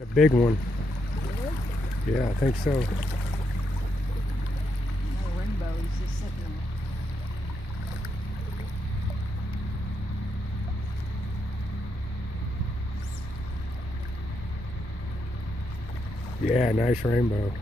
A big one. Yeah, I think so. Yeah, nice rainbow.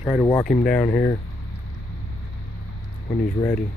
Try to walk him down here when he's ready.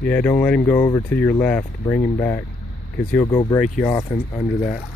Yeah, don't let him go over to your left. Bring him back because he'll go break you off in, under that.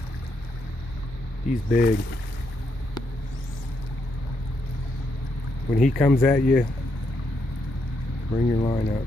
He's big. When he comes at you, bring your line up.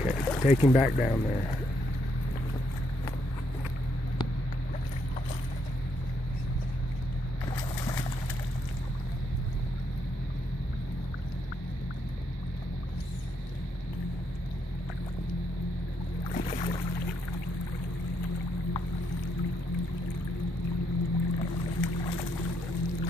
Okay, take him back down there.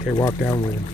Okay, walk down with him.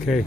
Okay.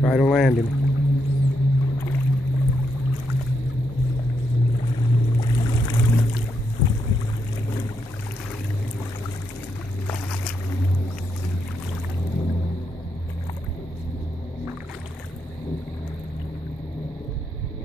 Try to land him.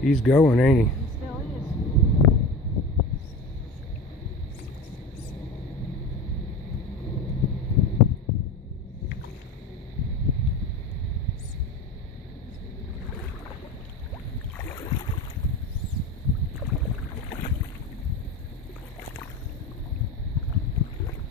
He's going, ain't he? He still is.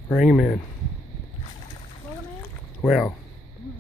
Bring him in. Well. him in?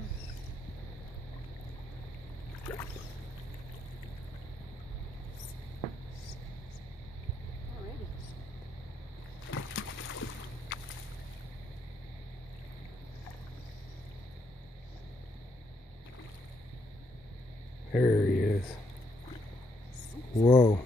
There he is. Whoa.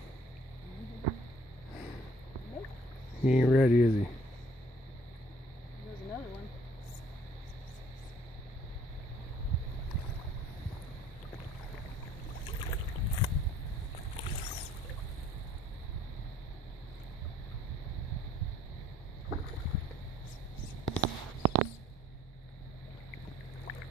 He ain't ready, is he?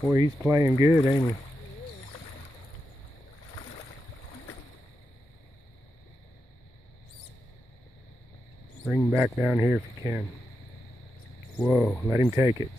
Boy, he's playing good, ain't he? Bring him back down here if you can. Whoa, let him take it.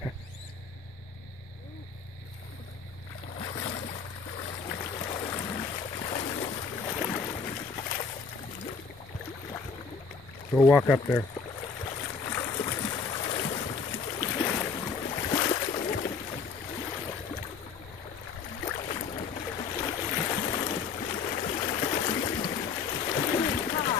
Go walk up there.